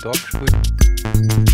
Doc, fui.